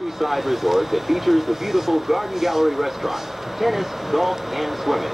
countryside resort that features the beautiful Garden Gallery restaurant, tennis, golf, and swimming.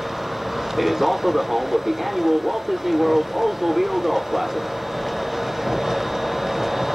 It is also the home of the annual Walt Disney World Oldsmobile Golf Classic.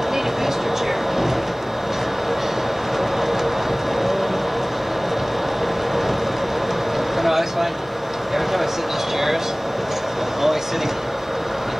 Need a booster chair. I know, it's fine. Every time I sit in these chairs, I'm always sitting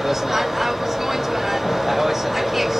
listening. I, I was going to and I, I always sit I can't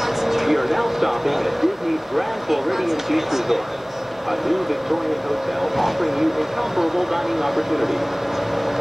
We are now stopping at Disney's Grand Floridian Beach Resort, a new Victorian hotel offering you incomparable dining opportunities.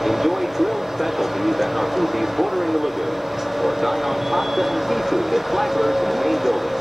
Enjoy grilled specialties at Narcoossee's bordering the lagoon, or dine on pasta and seafood at Flagler's in the main building.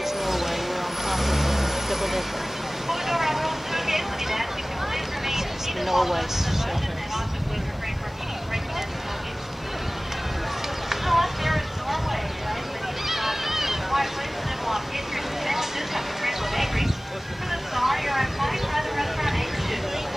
It's Norway. We're on top of the double decker. It's the Norway shelter.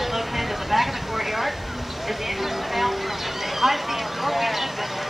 Located at the back of the courtyard is the entrance to Maelstrom. It's a high-speed Norwegian adventure.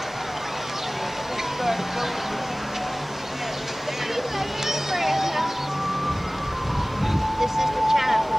This is the channel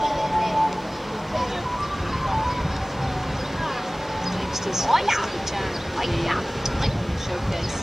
Next is, oh, this is the oh, China, the showcase.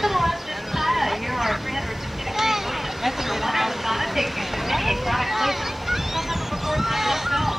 To the left is China. Here are 360 degree motions. The wonder of China takes you to many exotic places. Some never before seen on film.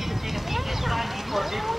You can take a peek inside Newport Visual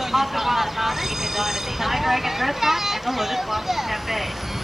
You can dine at the Nine Dragons Restaurant and the Lotus Blossom Cafe.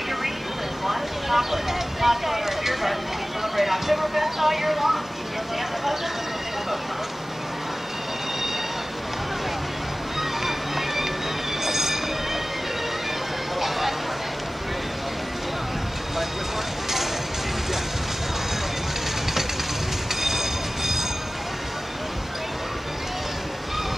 Figurines and lots of chocolate. Of our beer gardens we celebrate Oktoberfest all year long. You can stand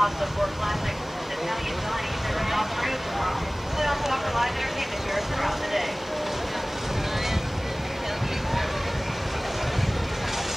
Also for classic Italian dining, they're in off tomorrow. They also offer live entertainment here throughout the day.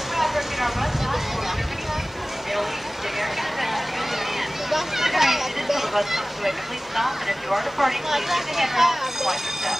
We offer a our bus stop for Italy, the American Adventure Goes in hand. It is bus comes to a complete stop, and if you are departing, please use the handrail to watch your step.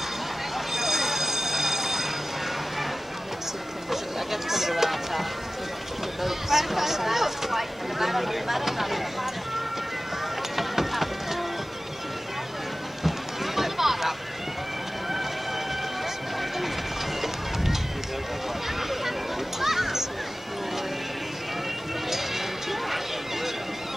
I got to put it around top. The boats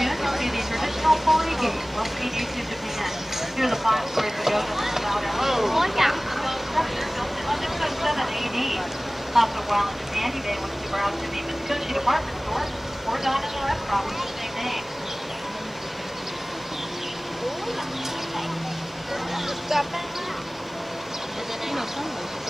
Japan. in the lagoon, you'll see the traditional torii gate, once native to Japan. Here are the five story pagodas about Oh, yeah. built in 607 AD. Also, while in Japan, you may wish to browse to the Mitsukoshi department store or dine in the restaurant with the same name. Stop it. You know, some of those.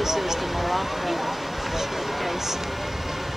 This is the Morocco showcase.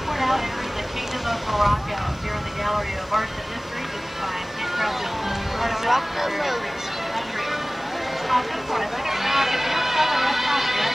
We're now entering the Kingdom of Morocco. Here in the Gallery of Arts and History, you can find handcrafted Morocco moves. country. Uh, this one, I think it's not a inside the restaurant here.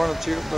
One of the tulip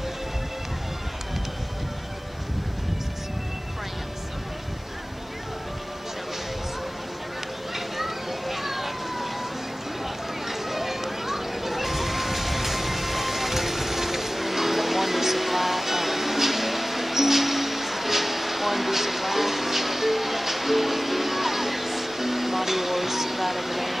Wars right over there.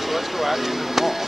So let's go out into the mall.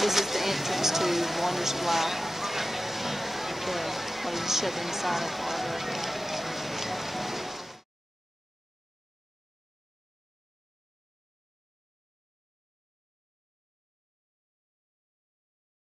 This is the entrance to Wonders of Life. The, what is shut inside of